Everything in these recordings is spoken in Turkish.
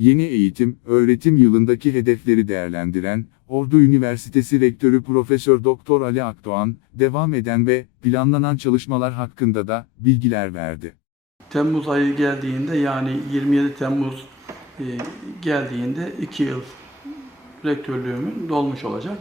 Yeni eğitim, öğretim yılındaki hedefleri değerlendiren, Ordu Üniversitesi Rektörü Profesör Doktor Ali Akdoğan, devam eden ve planlanan çalışmalar hakkında da bilgiler verdi. Temmuz ayı geldiğinde yani 27 Temmuz e, geldiğinde 2 yıl rektörlüğümün dolmuş olacak.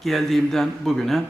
Geldiğimden bugüne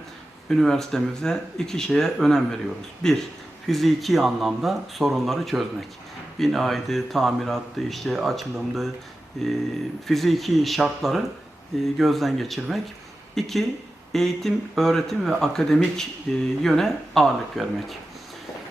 üniversitemizde iki şeye önem veriyoruz. Bir, fiziki anlamda sorunları çözmek. Binaydı, tamirattı, işte açılımdı, e, fiziki şartları e, gözden geçirmek. İki, eğitim, öğretim ve akademik e, yöne ağırlık vermek.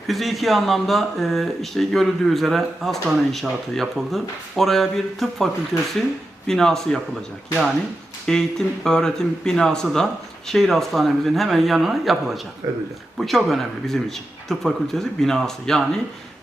Fiziki anlamda e, işte görüldüğü üzere hastane inşaatı yapıldı. Oraya bir tıp fakültesi binası yapılacak. Yani eğitim öğretim binası da şehir hastanemizin hemen yanına yapılacak. Evet. Bu çok önemli bizim için. Tıp fakültesi binası yani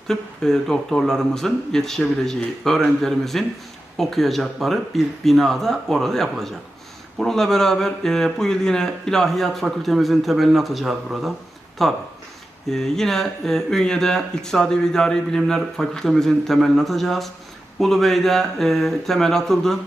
tıp e, doktorlarımızın yetişebileceği, öğrencilerimizin okuyacakları bir binada orada yapılacak. Bununla beraber e, bu yıl yine ilahiyat fakültemizin temelini atacağız burada. Tabii. Ee, yine e, Ünye'de İktisadi ve İdari Bilimler Fakültemizin temelini atacağız. Ulubey'de e, temel atıldı.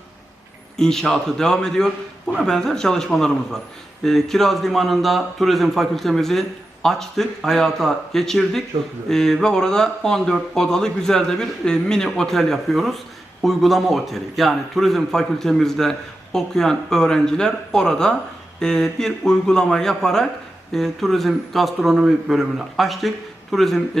İnşaatı devam ediyor. Buna benzer çalışmalarımız var. E, Kiraz Limanı'nda turizm fakültemizi açtık, hayata geçirdik. Çok güzel. E, ve orada 14 odalı güzel de bir e, mini otel yapıyoruz. Uygulama oteli. Yani turizm fakültemizde okuyan öğrenciler orada e, bir uygulama yaparak e, turizm gastronomi bölümünü açtık. Turizm e,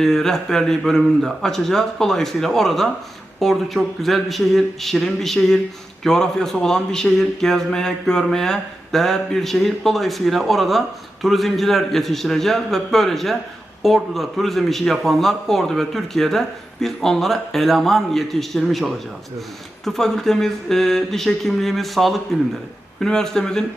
rehberliği bölümünü de açacağız. Dolayısıyla orada Ordu çok güzel bir şehir, şirin bir şehir, coğrafyası olan bir şehir, gezmeye, görmeye değer bir şehir. Dolayısıyla orada turizmciler yetiştireceğiz ve böylece Ordu'da turizm işi yapanlar, Ordu ve Türkiye'de biz onlara eleman yetiştirmiş olacağız. Evet. Tıp fakültemiz, e, diş hekimliğimiz, sağlık bilimleri. Üniversitemizin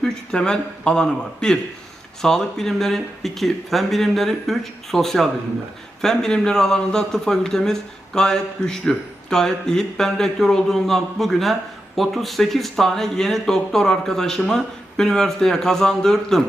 3 temel alanı var. 1. Sağlık bilimleri, 2. Fen bilimleri, 3. Sosyal bilimler. Fen bilimleri alanında tıp fakültemiz gayet güçlü, gayet iyi. Ben rektör olduğumdan bugüne 38 tane yeni doktor arkadaşımı üniversiteye kazandırdım.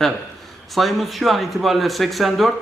Evet. Sayımız şu an itibariyle 84.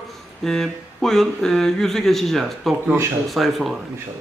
E, bu yıl e, 100'ü geçeceğiz doktor İnşallah. sayısı olarak. İnşallah.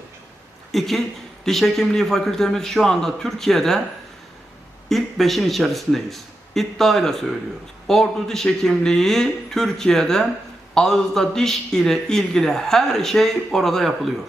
İki, diş hekimliği fakültemiz şu anda Türkiye'de ilk beşin içerisindeyiz. İddiayla söylüyoruz. Ordu Diş Hekimliği Türkiye'de ağızda diş ile ilgili her şey orada yapılıyor.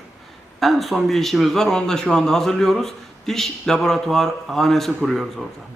En son bir işimiz var, onu da şu anda hazırlıyoruz. Diş laboratuvar hanesi kuruyoruz orada.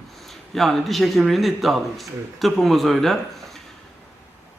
Yani diş hekimliğinde iddialıyız. Evet. Tıpımız öyle.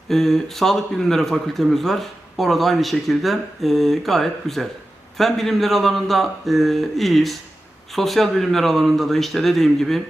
Ee, Sağlık Bilimleri Fakültemiz var. Orada aynı şekilde e, gayet güzel. Fen bilimleri alanında e, iyiyiz. Sosyal bilimler alanında da işte dediğim gibi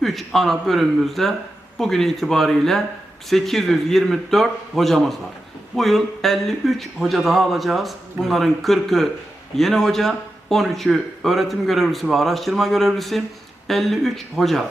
3 ana bölümümüzde bugün itibariyle 824 hocamız var. Bu yıl 53 hoca daha alacağız. Bunların 40'ı yeni hoca, 13'ü öğretim görevlisi ve araştırma görevlisi, 53 hoca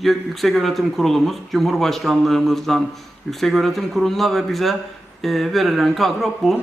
Yüksek Öğretim Kurulumuz, Cumhurbaşkanlığımızdan Yüksek Öğretim Kurulu'na ve bize e, verilen kadro bu.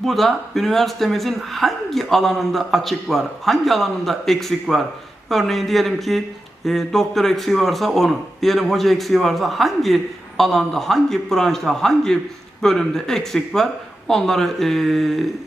Bu da üniversitemizin hangi alanında açık var, hangi alanında eksik var. Örneğin diyelim ki e, doktor eksiği varsa onu, diyelim hoca eksiği varsa hangi alanda, hangi branşta, hangi bölümde eksik var onları e,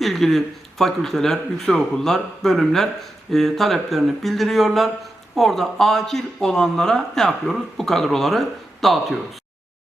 ilgili fakülteler, yüksekokullar, bölümler e, taleplerini bildiriyorlar. Orada acil olanlara ne yapıyoruz? Bu kadroları dağıtıyoruz.